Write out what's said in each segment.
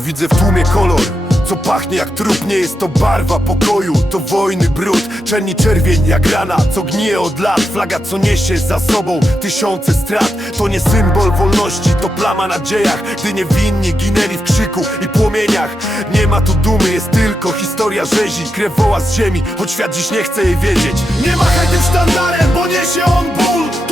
widzę w tłumie kolor co pachnie jak trup, nie jest to barwa pokoju To wojny brud, czerni czerwień jak rana Co gnije od lat, flaga co niesie za sobą Tysiące strat, to nie symbol wolności To plama na dziejach, gdy niewinni ginęli w krzyku i płomieniach. Nie ma tu dumy, jest tylko historia rzezi. Krew woła z ziemi, choć świat dziś nie chce jej wiedzieć. Nie machaj tym sztandarem, bo niesie on ból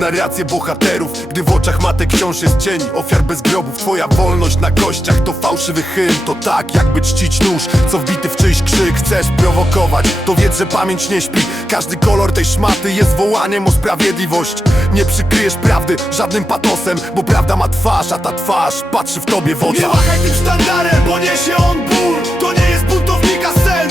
narrację bohaterów. Gdy w oczach matek wciąż jest cień Ofiar bez grobów, twoja wolność na kościach To fałszywy hymn, to tak jakby czcić nóż. Co wbity w czyjś krzyk, chcesz prowokować? To wiedz, że pamięć nie śpi. Każdy kolor tej szmaty jest wołaniem o sprawiedliwość. Nie przykryjesz prawdy żadnym patosem Bo prawda ma twarz, a ta twarz patrzy w tobie w oczach. Nie machaj tym sztandarem, bo niesie on ból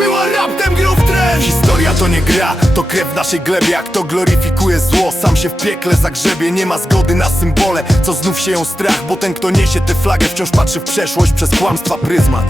była raptem grą w tren. Historia to nie gra, to krew w naszej glebie. Jak to gloryfikuje zło, sam się w piekle zagrzebie. Nie ma zgody na symbole, co znów sieją strach Bo ten kto niesie tę flagę wciąż patrzy w przeszłość Przez kłamstwa pryzmat.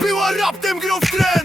Była raptem grą w tren